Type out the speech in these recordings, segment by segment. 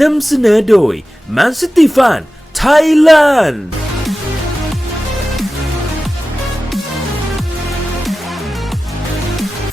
นำเสนอโดย Man City Fan Thailand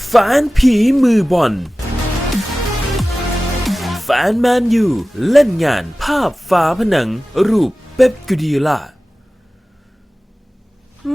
แฟนผีมือบอลแฟนแมนยูเล่นงานภาพฝาผนังรูปเป๊ปกูดิโอลา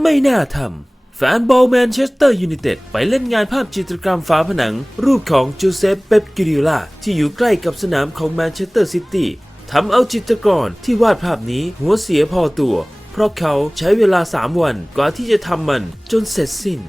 ไม่น่าทำ แฟนบอลแมนเชสเตอร์ยูไนเต็ดไปเล่นงานภาพจิตรกรรมฝาผนัง รูปของจูเซปเปปกิริโอลาที่อยู่ใกล้กับสนามของแมนเชสเตอร์ซิตี้ทำเอาจิตรกรที่วาดภาพนี้หัวเสียพอตัว เพราะเขาใช้เวลา 3 วันกว่าที่จะทำมันจนเสร็จสิ้น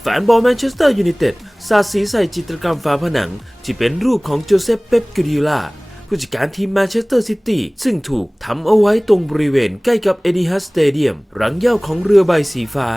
แฟนบอลแมนเชสเตอร์ยูไนเต็ดสาดสีใส่จิตรกรรมฝาผนัง ที่เป็นรูปของโจเซปเปปกิริโอลาผู้จัดการทีมแมนเชสเตอร์ซิตี้ซึ่งถูกทำเอาไว้ตรงบริเวณใกล้กับเอดิฮัสสเตเดียมรังเย้าของเรือใบสีฟ้า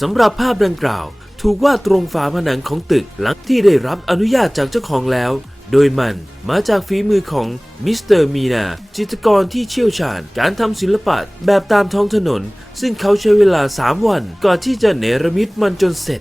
สำหรับภาพดังกล่าว ถูกวาดตรงฝาผนังของตึกหลังที่ได้รับอนุญาตจากเจ้าของแล้ว โดยมันมาจากฝีมือของมิสเตอร์มีนาจิตรกรที่เชี่ยวชาญการทำศิลปะแบบตามท้องถนน ซึ่งเขาใช้เวลา 3 วันก่อนที่จะเนรมิตมันจนเสร็จ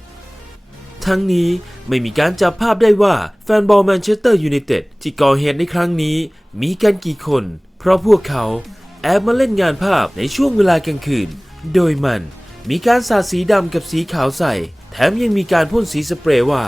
ทั้งนี้ไม่มีการจับภาพได้ว่าแฟนบอลแมนเชสเตอร์ยูไนเต็ดที่ก่อเหตุในครั้งนี้ มีกันกี่คน เพราะพวกเขาแอบมาเล่นงานภาพในช่วงเวลากลางคืน โดยมัน มีการสาดสีดำกับสีขาวใส่ แถมยังมีการพ่นสีสเปรย์ว่า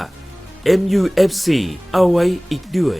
MUFC เอาไว้อีกด้วย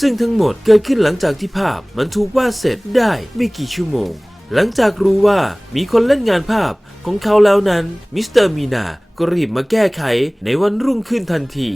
ซึ่งทั้งหมดเกิดขึ้นหลังจากที่ภาพมันถูกวาดเสร็จได้ไม่กี่ชั่วโมง หลังจากรู้ว่ามีคนเล่นงานภาพของเขาแล้วนั้นมิสเตอร์มีนาก็รีบมาแก้ไขในวันรุ่งขึ้นทันที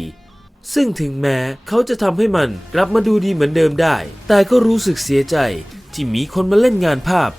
ซึ่งถึงแม้เขาจะทำให้มันกลับมาดูดีเหมือนเดิมได้ แต่ก็รู้สึกเสียใจที่มีคนมาเล่นงานภาพ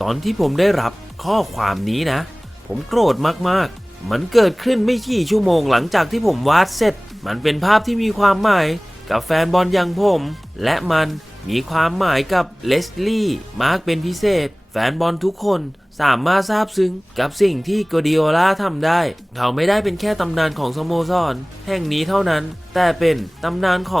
ตอนที่ผมได้รับข้อความนี้นะ ผมโกรธมากๆ มันเกิดขึ้นไม่กี่ชั่วโมงหลังจากที่ผมวาดเสร็จ มันเป็นภาพที่มีความหมายกับแฟนบอลอย่างผม และมันมีความหมายกับเลสลี่มากเป็นพิเศษ แฟนบอลทุกคนสามารถซาบซึ้งกับสิ่งที่โกดิโอลาทำได้ เขาไม่ได้เป็นแค่ตำนานของสโมสร แห่งนี้เท่านั้น แต่เป็นตำนานขอ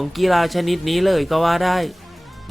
งกีฬาชนิดนี้เลยก็ว่าได้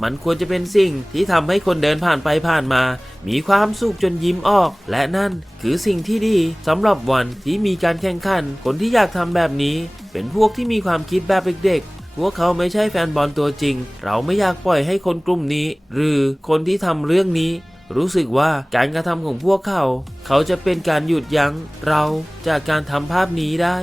มันควรจะเป็นสิ่งที่ทำให้คนเดินผ่านไปผ่านมา มีความสุขจนยิ้มออก และนั่นคือสิ่งที่ดีสำหรับวันที่มีการแข่งขัน คนที่อยากทำแบบนี้ เป็นพวกที่มีความคิดแบบเด็กๆพวกเขาไม่ใช่แฟนบอลตัวจริง เราไม่อยากปล่อยให้คนกลุ่มนี้ หรือคนที่ทำเรื่องนี้ รู้สึกว่าการกระทำของพวกเขา เขาจะเป็นการหยุดยั้งเราจากการทำภาพนี้ได้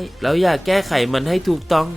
แล้วอยากแก้ไขมันให้ถูกต้อง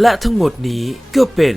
และทั้งหมดนี้ก็เป็น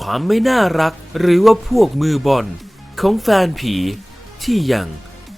ความไม่น่ารักหรือว่าพวกมือบอลของแฟนผี ที่ยัง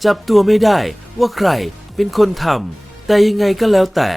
จับตัวไม่ได้ว่าใครเป็นคนทำแต่ยังไงก็แล้วแต่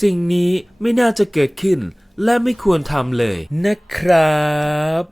สิ่งนี้ไม่น่าจะเกิดขึ้น และไม่ควรทำเลยนะครับ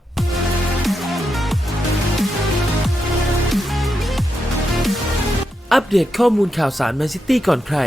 อัปเดตข้อมูลข่าวสารแมนซิตี้ก่อนใคร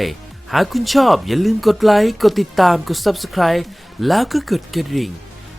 หากคุณชอบอย่าลืมกดไลค์ กดติดตาม กด Subscribe แล้วก็กดกระดิ่ง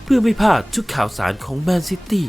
เพื่อไม่พลาดทุกข่าวสารของแมนซิตี้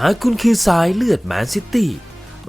หากคุณคือสายเลือดแมนซิตี้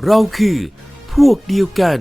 เราคือพวกเดียวกัน